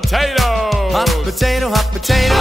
potatoes? Hot potato, hot potato.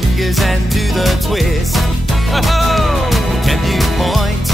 Fingers and do the twist? Oh, Can you point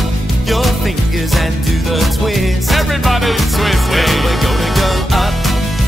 your fingers and do the twist? everybody's Well, twisting. we're gonna go up,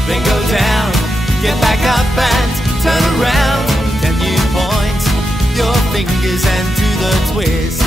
then go down, get back up and turn around. Can you point your fingers and do the twist?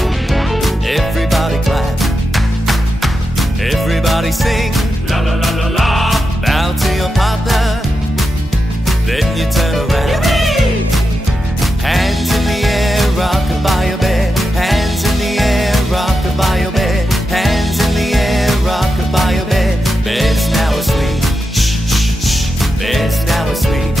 sweet.